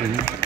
嗯。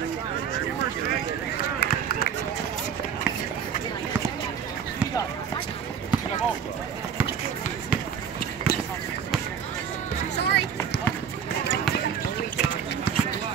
Sorry.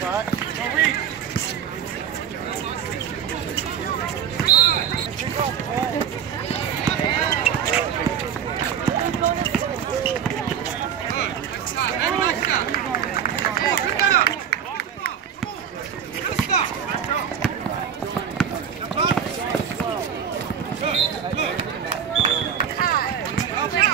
Right.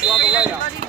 Semua.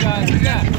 Gracias.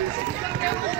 Vamos!